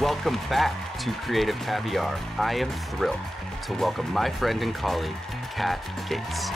Welcome back to Creative Caviar. I am thrilled to welcome my friend and colleague, Kat Gates.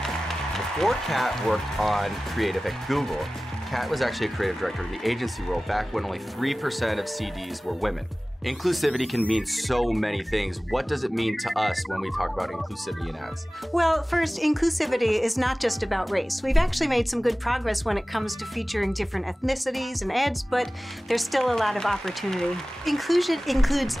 Before Kat worked on creative at Google, Kat was actually a creative director of the agency world back when only 3% of CDs were women. Inclusivity can mean so many things. What does it mean to us when we talk about inclusivity in ads? Well, first, inclusivity is not just about race. We've actually made some good progress when it comes to featuring different ethnicities and ads, but there's still a lot of opportunity. Inclusion includes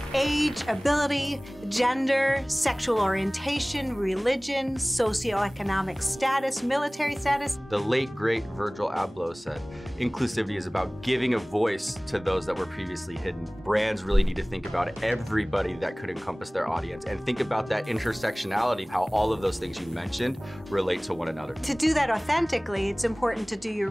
age, ability, gender, sexual orientation, religion, socioeconomic status, military status. The late, great Virgil Abloh said, inclusivity is about giving a voice to those that were previously hidden. Brands really need to think about everybody that could encompass their audience and think about that intersectionality, how all of those things you mentioned relate to one another. To do that authentically, it's important to do your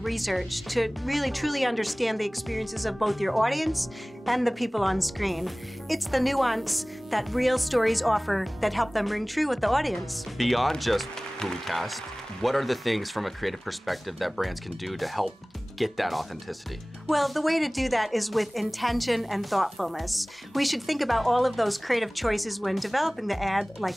research to really truly understand the experiences of both your audience and the people on screen. It's the nuance that real stories offer that help them ring true with the audience. Beyond just who we cast, what are the things from a creative perspective that brands can do to help get that authenticity? Well, the way to do that is with intention and thoughtfulness. We should think about all of those creative choices when developing the ad, like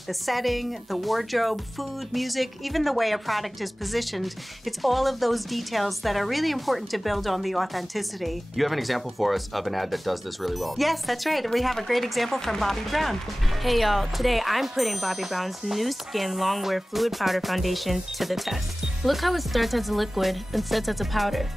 the setting, the wardrobe, food, music, even the way a product is positioned. It's all of those details that are really important to build on the authenticity. You have an example for us of an ad that does this really well. Yes, that's right. We have a great example from Bobbi Brown. Hey y'all, today I'm putting Bobbi Brown's new Skin Longwear Fluid Powder Foundation to the test. Look how it starts as a liquid and sets as a powder.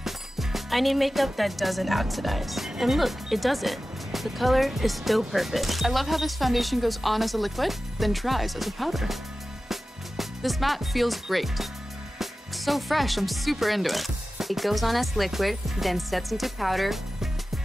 I need makeup that doesn't oxidize. And look, it doesn't. The color is still perfect. I love how this foundation goes on as a liquid, then dries as a powder. This matte feels great. So fresh, I'm super into it. It goes on as liquid, then sets into powder.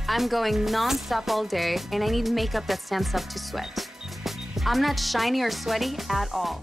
I'm going non-stop all day, and I need makeup that stands up to sweat. I'm not shiny or sweaty at all.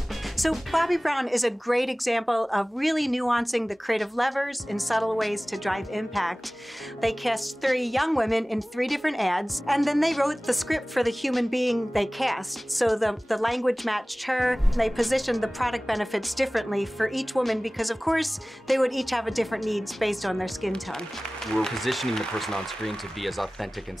So Bobbi Brown is a great example of really nuancing the creative levers in subtle ways to drive impact. They cast three young women in three different ads, and then they wrote the script for the human being they cast. So the, the language matched her. They positioned the product benefits differently for each woman because, of course, they would each have a different needs based on their skin tone. We're positioning the person on screen to be as authentic and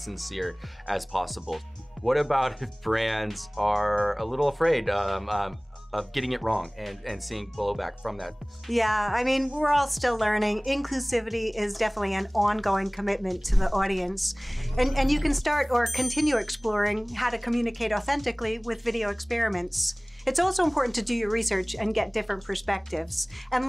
sincere as possible. What about if brands are a little afraid um, um, of getting it wrong and, and seeing blowback from that? Yeah, I mean, we're all still learning. Inclusivity is definitely an ongoing commitment to the audience. And, and you can start or continue exploring how to communicate authentically with video experiments. It's also important to do your research and get different perspectives. And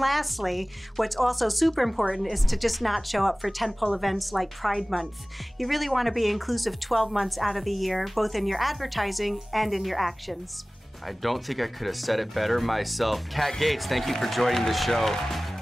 lastly, what's also super important is to just not show up for tentpole events like Pride Month. You really want to be inclusive 12 months out of the year, both in your advertising and in your actions. I don't think I could have said it better myself. Kat Gates, thank you for joining the show.